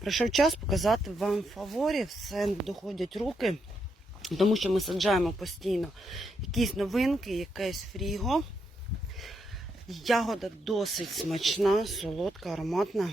Прийшов час показати вам фаворі, все доходять руки, тому що ми саджаємо постійно якісь новинки, якесь фріго. Ягода досить смачна, солодка, ароматна.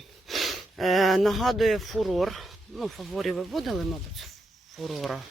Е, нагадує фурор. Ну, фаворі виводили, мабуть, фурора.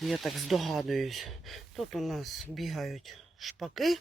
Я так здогадуюсь. Тут у нас бігають шпаки,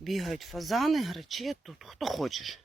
бігають фазани, грачі, тут хто хочеш.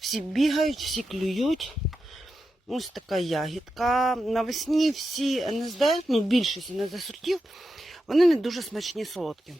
Всі бігають, всі клюють. Ось така ягідка. Навесні всі НСД, ну більшість НСД сортів, вони не дуже смачні солодкі.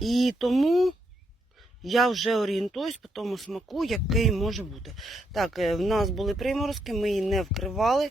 І тому я вже орієнтуюсь по тому смаку, який може бути. Так, е, в нас були приморозки, ми її не вкривали.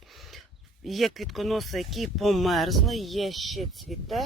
Є квітконоси, які померзли, є ще цвіте.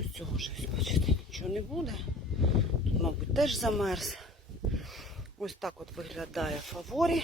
Ось цього ж, бачите, нічого не буде. Тут, мабуть, теж замерз. Ось так от виглядає фаворі.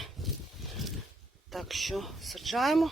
Так що саджаємо,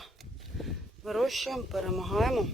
вирощуємо, перемагаємо.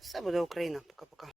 Все буде Україна. Пока-пока.